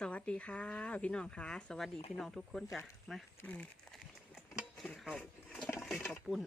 สวัสดีค่ะ พี่น้องคะสวัสดีพี่น้องทุกคนจ้ะมากินข้าวกินข้าวปุ้น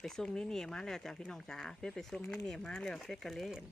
ไปส่งนี่เนียมาแล้วจ้ะพี่น้องจ๋าเพื่อไปส่งนี่เนียมาแล้วเพื่อกะเล่น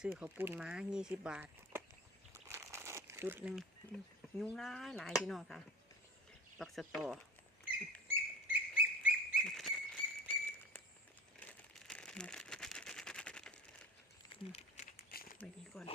ซื้อข้าวปุ้นมายี่สิบบาทชุดหนึ่งยุ่งหลายหลายพี่น้องค่ะปักสตอมาไปดีก่อน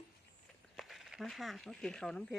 มาค่ะมากินเขาน้ำเพ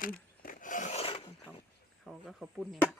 อืมเขาเขาก็เขาปุ้นนี่ละ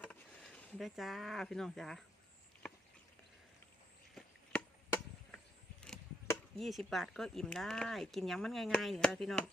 ได้จ้าพี่น้องจ้ายี่สิบบาทก็อิ่มได้ กินยังมันง่ายๆเนี่แหละพี่น้อง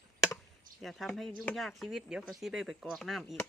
อย่าทำให้ยุ่งยากชีวิต เดี๋ยวก็ซีไปไปกรอกน้ำอีก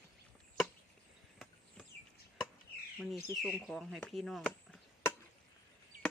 มันนี้ที่ส่งของให้พี่น้อง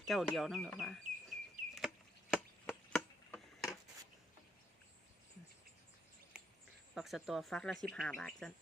เจ้าเดียวนั่งเหรอวะ ปักสตอฟักละสิบห้าบาทจัน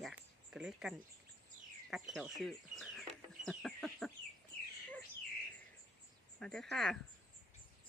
อยากก็เลยกันกัดเขียวซื้อ มาเด้อค่ะ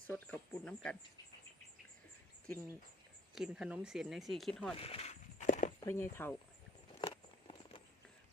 สดกับปุ้นน้ำกัน กินกินขนมเสียนในสี่คิดฮอดเพื่อใหญ่เท่า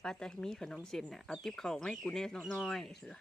ปาแต่มีขนมเสียนเนี่ยเอาติ๊บเข่าไม่กูเน่น้อยเสือ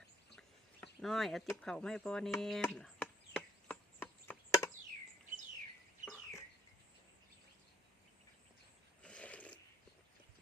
น้อยเอาติ๊บเข่าไม่พอเน่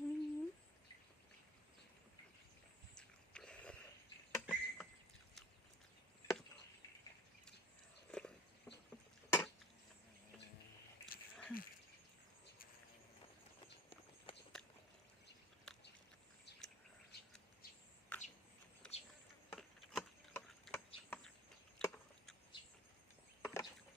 อืม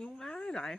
ยุ่งร้ายหลาย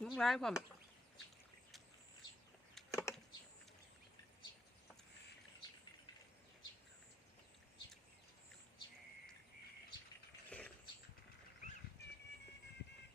ยุ่งร้ายความ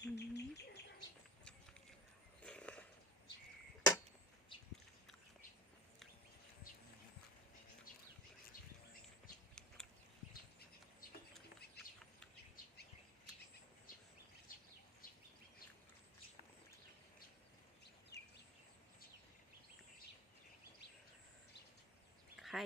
อืมไข่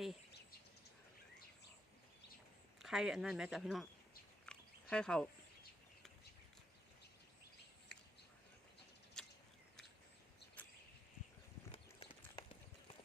ไข่อันนั้นแม่จ้ะพี่น้องไข่เขา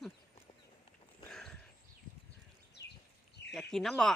อืมอยากกินน้ำบ่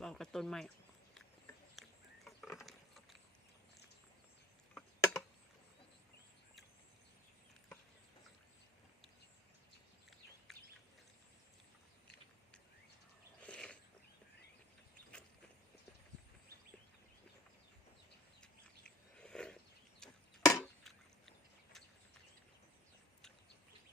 บอกกับต้นไม้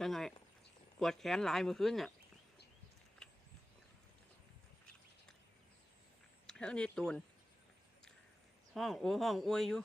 ยังไงปวดแขนหลายมื่อคืนเนี่ยแล้วนี่ตูน ห้องโอ้ห้องอวยอยู่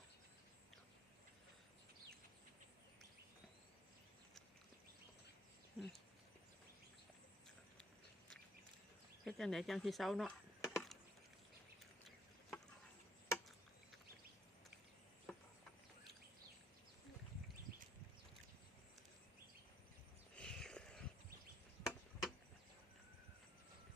เฮ็ดจังไดจังสิเซาเนาะ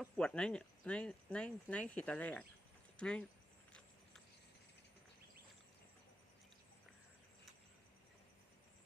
เราปวดในเนี่ยในในในขีดตะแลกใน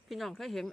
พี่น้องเคยเห็น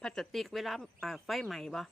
พลาสติกเวลาอ่าไฟใหม่บ่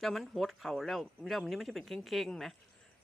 แล้วมันโหดเข่าแล้วแล้วมันนี่มันจะเป็นเข่งๆไหม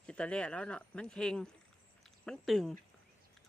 ขีดตะแลกแล้วเนาะมันเข่งมันตึง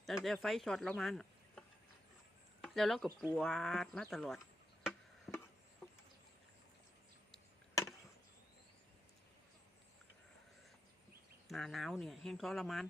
แต่แต่ไฟช็อตแล้วมันแล้วเราก็ปวดมาตลอด หนาหนาวเนี่ย แห้งทรมาน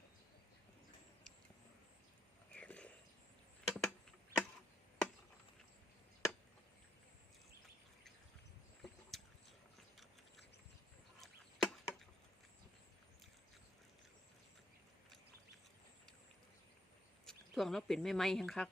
ช่วงเราเปลี่ยนไม่ไหมทั้งคัก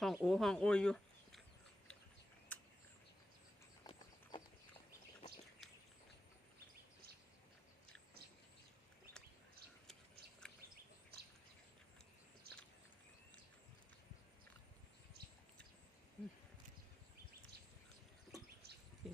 ห้องโอห้องโออยู่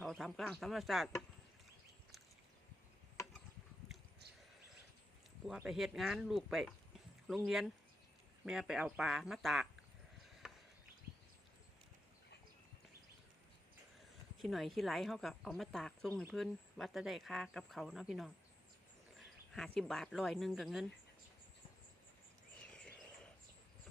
เขาทำกลางธรรมชาติปัวไปเฮ็ดงานลูกไปโรงเรียน แม่ไปเอาปลามาตากที่หน่อยที่ไหลเขากับเอามาตากส่งให้เพื่อนวัดจะได้ค่ากับเขาเนาะพี่น้องหาสิบบาทร้อยหนึ่งกับเงิน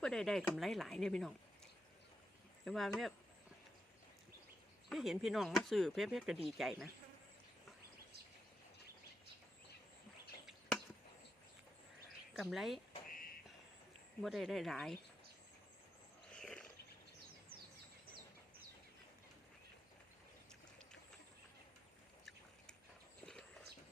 ก็ได้ได้กำไรหลายเนี่ยพี่น้องแต่ว่าเพื่อเพื่อเห็นพี่น้องมาซื้อเพื่อเพื่อก็ดีใจนะกำไรบ่ได้ได้หลาย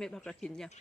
เม็ดผักกระถินยัง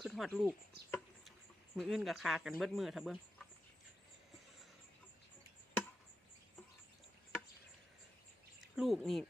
ขึ้นหอดลูก มืออื่นกับคากันเบิดมือถ้าเบิ้งลูกนี่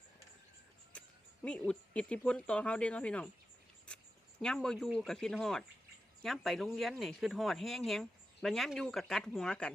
มีอุดอิทธิพลต่อเขาเด้เนาะพี่น้องย้ำบอยู่กับขึ้นหอดย้ำไปโรงเรียนนี่คือหอดแห้งแห้ง มันย้ำอยู่กับกัดหัวกัน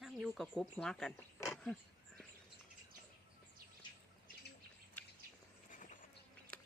ย้ำอยู่กับกบหัวกัน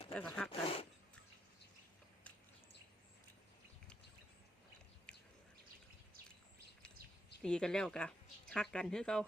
แล้วก็หักกัน ตีกันแล้วกะฮักกันคือเขา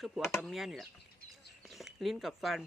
คือผัวกับเมียนี่แหละลิ้นกับฟัน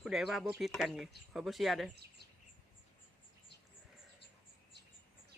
ผู้ใดว่าบ่พิษกันนี่ขอบ่เสียเด้อ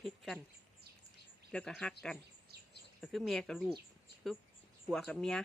พิษกัน แล้วก็ฮักกัน ก็คือเมียกับลูก คือผัวกับเมีย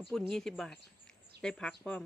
กระปุ่นยี่สิบบาท ได้พักพร้อม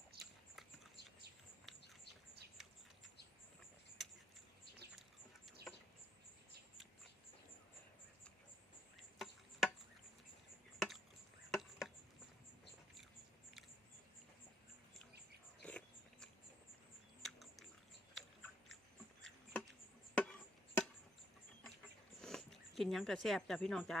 กินยังกระแซบจ้ะพี่น้องจ้า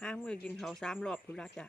ห้างมือกินเขาสามรอบพุนละจ้ะ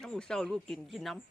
น้ำหมูเศร้าลูกกินกินน้ำ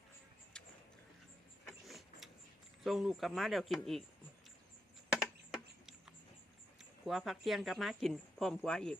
ส่งลูกกับมาเดี๋ยวกินอีกผัวพักเที่ยงกับมากินพร้อมผัวอีก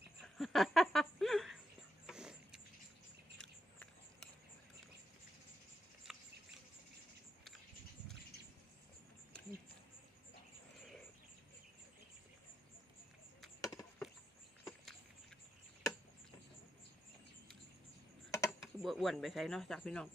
บ่อวนไปใส่เนาะจ้าพี่น้อง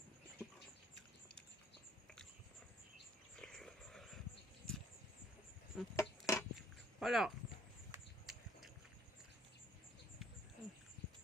เพราะล้ว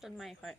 ต้นไม้ค่อย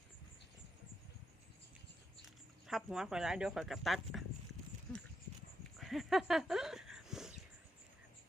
ทับหัวค่อยร้ายเดี๋ยวค่อยกับตัด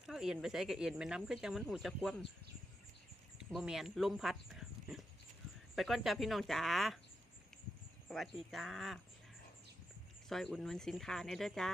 เขาเอียนไปใส่กับเอียนไปน้ำขึ้นจังมันหูจะกว่มโมเมนลมพัด ไปก้อนจ้าพี่น้องจ๋า วัสดีจ้า ซอยอุ่นนวลสินค้าในเด้อจ้า